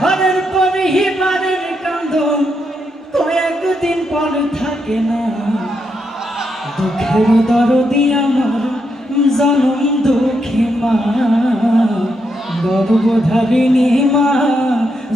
ঘরের পরে বাড়ির কান্দ তো একদিন পর থাকে না। দুঃখের দরদি আমার জনম দুঃখী মা। গর্বধারিণী মা,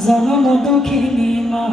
জনম দুঃখিনী মা।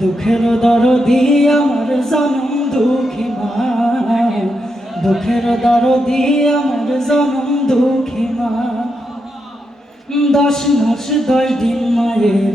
দুঃখের দরদি আমার জনম দুঃখী মা। দুঃখের দরদি আমার জনম দুঃখী মা। দশ মাস দশ দিন মায়ের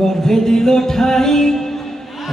গর্ভে দিল ঠাই।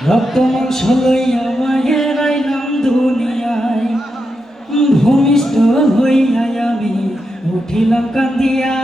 রক্ত মাংস লইয়া মায়ের আইলাম দুনিয়ায় ভূমিষ্ঠ হইয়া আমি উঠিলাম কান্দিয়া।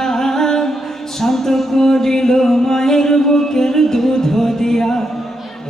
শান্ত করিল মায়ের বুকের দুধ দিয়া।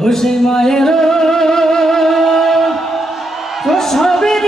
ও সে মায়ের প্রসবের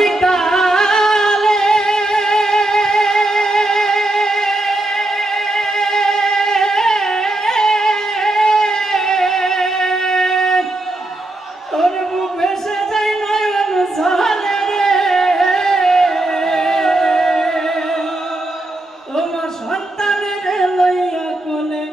সন্তানের লইয়া কোলে,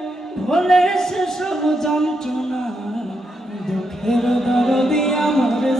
ভোলে সে সব যন্ত্রণা। দুঃখের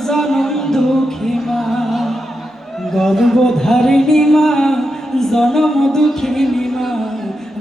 জনম দুঃখী মা। গর্ভধারিণী মা, জনম দুঃখিনী মা।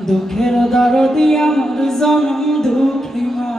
দুঃখের জনম দুঃখী মা।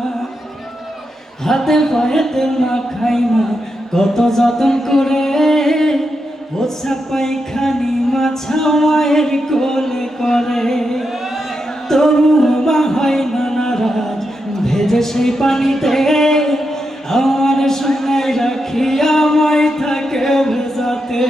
হাতে পায়ে তেল না খাই না কত যতন করে। ওছা পাইখানি মাছা মায়ের কোলে। করে। তবু মা হয় না নারাজ, ভেজে সেই পানিতে আমার সঙ্গে রাখি আমায় থাকে ভেজাতে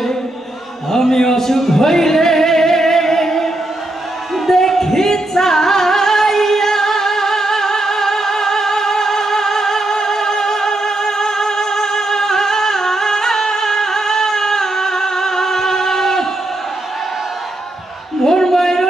আমি অসুখ হইলে দেখি চাইয়া। মোর মায়ের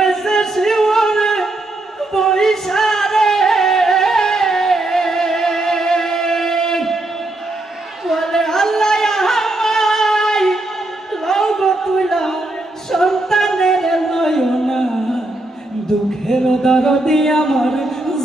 দুঃখের দরদি আমার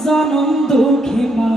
জনম দুঃখী মা।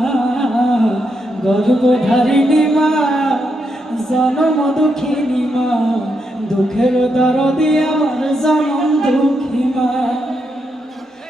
গর্ভধারিণী মা, জনম দুঃখিনী মা। দুঃখের দরদি আমার জনম দুঃখী মা।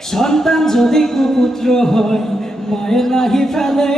সন্তান যদি কুপুত্র হয়, মায়ের নাহি ফেলে।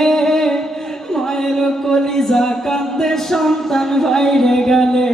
মায়ের কলিজা কান্দে সন্তান বাইরে গেলে।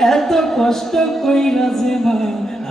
এত কষ্ট কইরা যে মা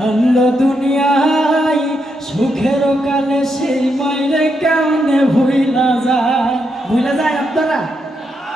আনলো দুনিয়ায়, সুখের কালে সেই মায়ের কেমনে ভুইলা যায়। ভুলে যায় আপনারা?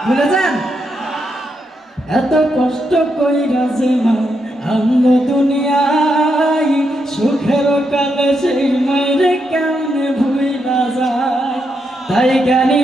ভুলে যান? এত কষ্ট কইরা যে মা আনলো দুনিয়ায়, সুখের কালে সেই মায়ের কেমনে ভুইলা যায়। তাই জ্ঞানী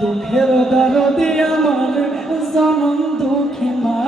দুঃখের দরদি আমার জনম দুঃখী মা।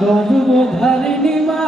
গর্ভধারিণী মা,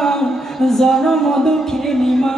জনম দুঃখিনী মা।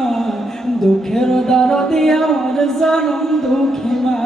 দুঃখের দরদি আমার জনম দুঃখী মা।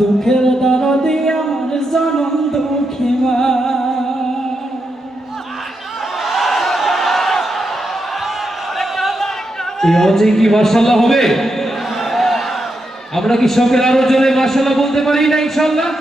দুঃখের দরদি আমার জনম দুঃখী মা। কি মার্শাল্লাহ হবে? আমরা কি শখের আরও জোরে মাসাল্লাহ বলতে পারি না ইনশাল্লাহ